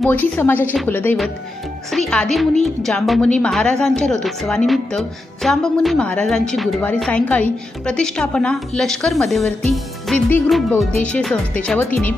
मोची समाजाचे कुलदैवत श्री आदिमुनी जांबमुनी महाराजांच्या रथोत्सवानिमित्त जांबमुनी महाराजांची गुरुवारी सायंकाळी प्रतिष्ठापना लष्कर मध्यवर्ती रिद्धी ग्रुप बहुद्देशीय संस्थेच्या वतीने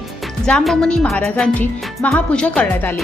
जांबमुनी महाराजांची महापूजा करण्यात आली.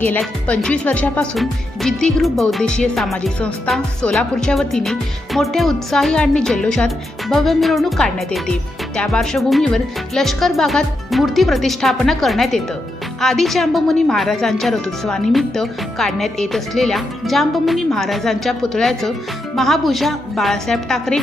गेल्या पंचवीस वर्षापासून जिद्दी ग्रुप बहुद्देशीय सामाजिक संस्था सोलापूरच्या वतीने मोठ्या उत्साही आणि जल्लोषात भव्य मिरवणूक काढण्यात येते. त्या पार्श्वभूमीवर लष्कर भागात मूर्ती प्रतिष्ठापना करण्यात येतं. आदी जांबमुनी महाराजांच्या रथोत्सवानिमित्त काढण्यात येत असलेल्या जांबमुनी महाराजांच्या पुतळ्याचं महापूजा बाळासाहेब ठाकरे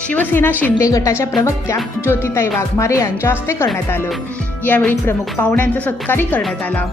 शिवसेना शिंदे गटाच्या प्रवक्त्या ज्योतिताई वाघमारे यांच्या हस्ते करण्यात आलं. यावेळी प्रमुख पाहुण्यांचा सत्कारही करण्यात आला.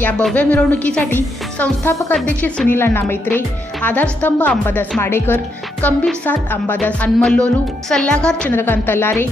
या भव्य मिरवणुकीसाठी संस्थापक अध्यक्ष सुनील अण्णा मैत्रे आधारस्तंभ अंबादास माडेकर कंबीर साथ अंबादास अन्मल्लोलू सल्लागार चंद्रकांत तल्लारे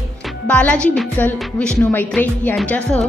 बालाजी बिच्चल विष्णू मैत्रे यांच्यासह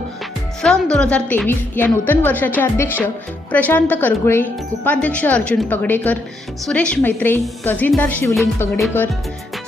सन दोन हजार तेवीस या नूतन वर्षाचे अध्यक्ष प्रशांत करगुळे उपाध्यक्ष अर्जुन पगडेकर सुरेश मैत्रे खजिनदार शिवलिंग पगडेकर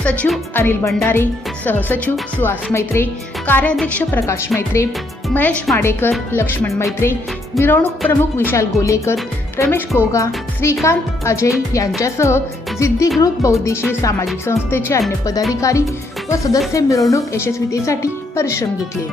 सचिव अनिल भंडारे सहसचिव सुहास मैत्रे कार्याध्यक्ष प्रकाश मैत्रे महेश माडेकर लक्ष्मण मैत्रे मिरवणूक प्रमुख विशाल गोलेकर रमेश कोगा श्रीकांत अजय यांच्यासह जिद्दी ग्रुप बौद्धिशी सामाजिक संस्थेचे अन्य पदाधिकारी व सदस्य मिरवणूक यशस्वीतेसाठी परिश्रम घेतले.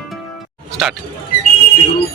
ग्रुप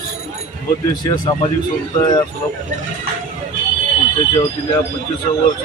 बहुद्देशीय सामाजिक संस्था या सोलापूर संस्थेच्या वतीने या पंचवीसावं वर्ष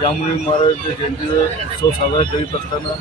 जांभुणी महाराजांच्या जयंतीचा उत्सव साजरा करीत असताना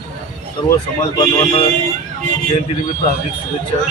सर्व समाज बांधवांना जयंतीनिमित्त हार्दिक शुभेच्छा.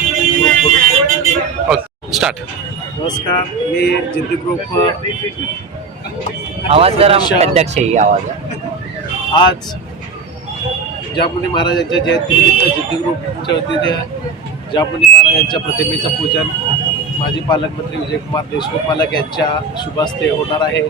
स्टार्ट. नमस्कार मी जिद्दी ग्रुप आवाज जरा अध्यक्ष- आवाज. आज जामुनी महाराजांच्या जयंतीनिमित्त जिद्दी ग्रुपच्या वतीने जामुनी यांच्या प्रतिमेचं पूजन माजी पालकमंत्री विजयकुमार देशमुख पालक यांच्या शुभास्ते होणार आहे.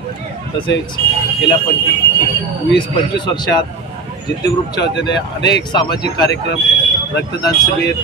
तसेच गेल्या पंचवीस वीस पंचवीस वर्षात जिद्दी ग्रुपच्या वतीने अनेक सामाजिक कार्यक्रम रक्तदान शिबिर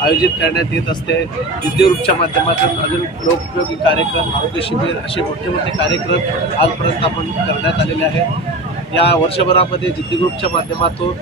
आयोजित करण्यात येत असते. जिद्दी ग्रुपच्या माध्यमातून अजून लोकोपयोगी कार्यक्रम आरोग्य शिबिर असे मोठे मोठे कार्यक्रम आजपर्यंत आपण करण्यात आलेले आहेत या वर्षभरामध्ये जिद्दी ग्रुपच्या माध्यमातून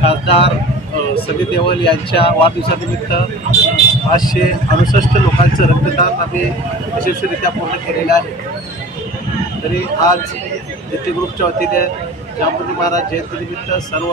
खासदार सनी देवल यांच्या वाढदिवसानिमित्त पाचशे अडुसष्ट लोकांचं रक्तदान आम्ही यशस्वीरित्या पूर्ण केलेलं आहे. तरी आज जिद्दी ग्रुपच्या वतीने जामुनी महाराज जयंतीनिमित्त सर्व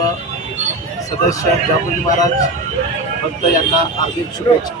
सदस्य जामुनी महाराज भक्त यांना हार्दिक शुभेच्छा.